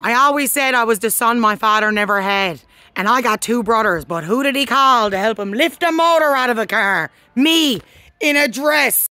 I always said I was the son my father never had. And I got two brothers, but who did he call to help him lift a motor out of a car? Me, in a dress.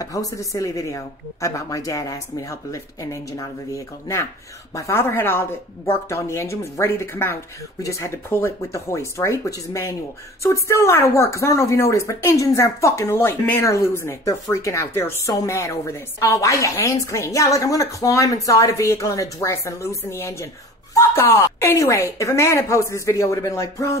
I posted a silly video about my dad asking me to help lift an engine out of a vehicle. Now, my father had all the work done. The engine was ready to come out. We just had to pull it with the hoist, right? Which is manual. So it's still a lot of work, because I don't know if you noticed, but engines aren't fucking light. Men are losing it. They're freaking out. They're so mad over this. Oh, why are your hands clean? Yeah, like I'm to climb inside a vehicle in a dress and loosen the engine. Fuck off! Anyway, if a man had posted this video, would have been like, bro,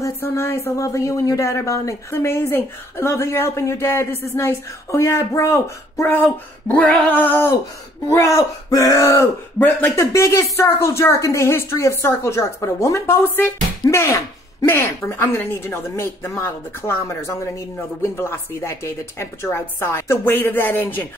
that's so nice. I love that you and your dad are bonding. It's amazing. I love that you're helping your dad. This is nice. Oh yeah, bro, bro, bro, bro, bro, bro. Like the biggest circle jerk in the history of circle jerks. But a woman posts it? Man, Man, from, I'm going to need to know the make, the model, the kilometers. I'm going to need to know the wind velocity that day, the temperature outside, the weight of that engine.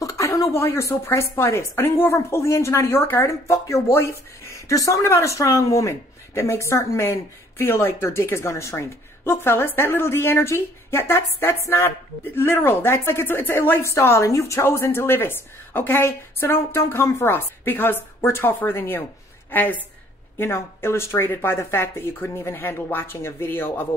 Look, I don't know why you're so pressed by this. I didn't go over and pull the engine out of your car. I didn't fuck your wife. There's something about a strong woman that makes certain men feel like their dick is going to shrink. Look, fellas, that little D energy, yeah, that's that's not literal. That's like it's it's a lifestyle, and you've chosen to live it. Okay, so don't don't come for us because we're tougher than you, as you know, illustrated by the fact that you couldn't even handle watching a video of a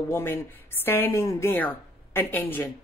woman standing near an engine.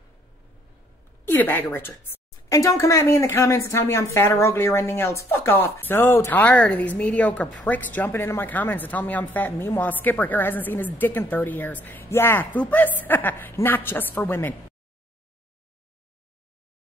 Eat a bag of Richards. And don't come at me in the comments and tell me I'm fat or ugly or anything else. Fuck off. So tired of these mediocre pricks jumping into my comments and telling me I'm fat. Meanwhile, Skipper here hasn't seen his dick in 30 years. Yeah, fupas? Not just for women.